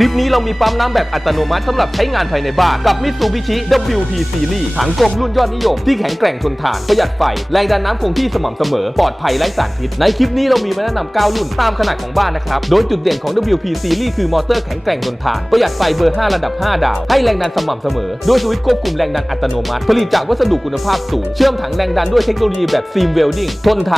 คลิปนี้เรามีปั๊มน้ำแบบอัตโนมัติสำหรับใช้งานภายในบ้าน กับ Mitsubishi WP Series ถังกลมรุ่นยอดนิยม ที่แข็งแกร่งทนทาน ประหยัดไฟ แรงดันน้ำคงที่สม่ำเสมอ ปลอดภัยไร้สารพิษ ในคลิปนี้เรามีมาแนะนำ9รุ่นตามขนาดของบ้านนะครับ โดยจุดเด่นของ WP Series คือมอเตอร์แข็งแกร่งทนทาน ประหยัดไฟเบอร์ 5 ระดับ 5 ดาว ให้แรงดันสม่ำเสมอ ด้วยสวิตช์ควบคุมแรงดันอัตโนมัติ ผลิตจากวัสดุคุณภาพสูง เชื่อมถังแรงดันด้วยเทคโนโลยีแบบซีมเวลดิ้งทนท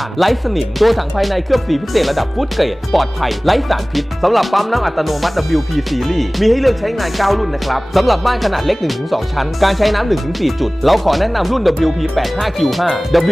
านไร้สนิม ตัวถังภายในเคลือบสีพิเศษระดับฟูดเกรดปลอดภัยไร้สารพิษสำหรับปั๊มน้ำอัตโนมัติ WP Series มีให้เลือกใช้งาน 9 รุ่นนะครับสำหรับบ้านขนาดเล็ก 1-2 ชั้น การใช้น้ำ 1-4 จุด เราขอแนะนำรุ่น WP 85Q5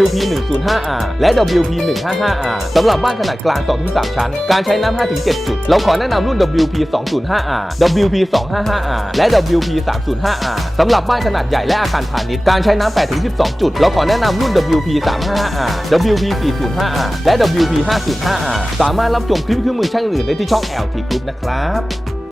WP 105R และ WP 155R สำหรับบ้านขนาดกลาง 2-3 ชั้น การใช้น้ำ 5-7 จุด เราขอแนะนำรุ่น WP 205R WP 255R และ WP 305R สำหรับบ้านขนาดใหญ่และอาคารพาณิชย์การใช้น้ำ 8-12 จุด เราขอแนะนำรุ่น WP 355R WP 405R และ WP 505R สามารถรับชมคลิปเครื่องมือช่างอื่นได้ที่ช่อง LT Group นะครับ